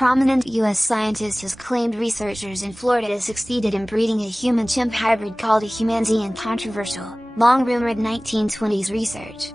prominent US scientist has claimed researchers in Florida succeeded in breeding a human-chimp hybrid called a humanzee in controversial, long-rumored 1920s research.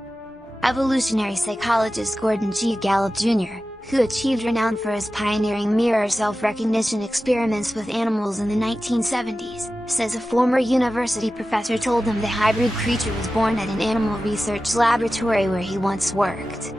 Evolutionary psychologist Gordon G. Gallup Jr., who achieved renown for his pioneering mirror self-recognition experiments with animals in the 1970s, says a former university professor told him the hybrid creature was born at an animal research laboratory where he once worked.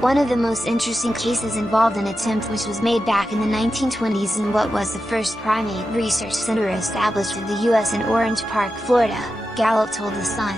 One of the most interesting cases involved an attempt which was made back in the 1920s in what was the first primate research center established in the US in Orange Park, Florida, Gallup told The Sun.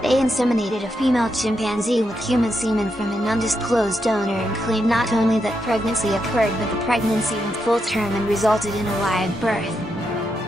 They inseminated a female chimpanzee with human semen from an undisclosed donor and claimed not only that pregnancy occurred but the pregnancy went full term and resulted in a live birth.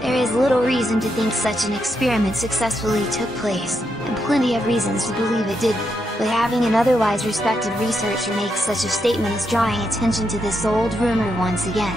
There is little reason to think such an experiment successfully took place, and plenty of reasons to believe it did but having an otherwise respected researcher make such a statement is drawing attention to this old rumor once again.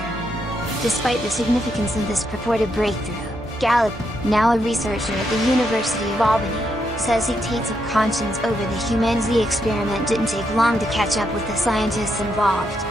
Despite the significance of this purported breakthrough, Gallup, now a researcher at the University of Albany, says he takes of conscience over the humanzee experiment didn't take long to catch up with the scientists involved.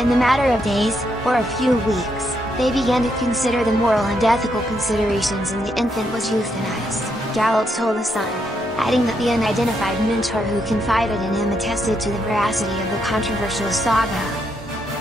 In the matter of days, or a few weeks, they began to consider the moral and ethical considerations and the infant was euthanized, Gallup told The Sun adding that the unidentified mentor who confided in him attested to the veracity of the controversial saga.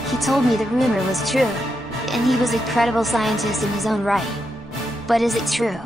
He told me the rumor was true, and he was a credible scientist in his own right. But is it true?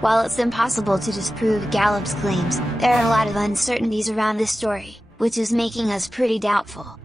While it's impossible to disprove Gallup's claims, there are a lot of uncertainties around this story, which is making us pretty doubtful.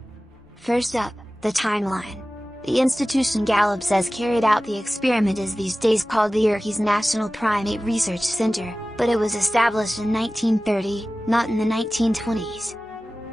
First up, the timeline. The institution Gallup says carried out the experiment is these days called the Yerkes National Primate Research Center, but it was established in 1930, not in the 1920s.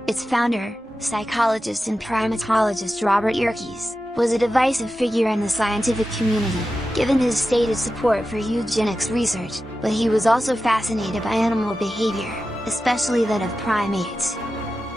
Its founder, psychologist and primatologist Robert Yerkes, was a divisive figure in the scientific community, given his stated support for eugenics research, but he was also fascinated by animal behavior, especially that of primates.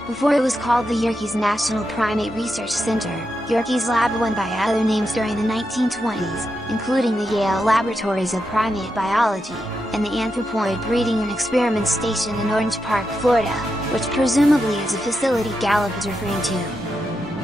Before it was called the Yerkes National Primate Research Center, Yerkes Lab went by other names during the 1920s, including the Yale Laboratories of Primate Biology, and the Anthropoid Breeding and Experiment Station in Orange Park, Florida, which presumably is a facility Gallup is referring to.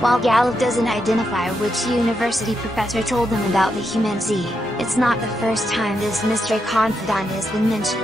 While Gallup doesn't identify which university professor told them about the humanzee, it's not the first time this mystery confidant has been mentioned.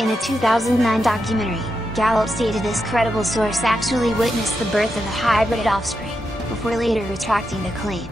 In a 2009 documentary, Gallup stated this credible source actually witnessed the birth of the hybrid offspring, before later retracting the claim.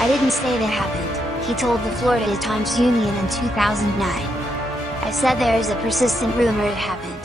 I didn't say that happened, he told the Florida Times Union in 2009. I said there is a persistent rumor it happened.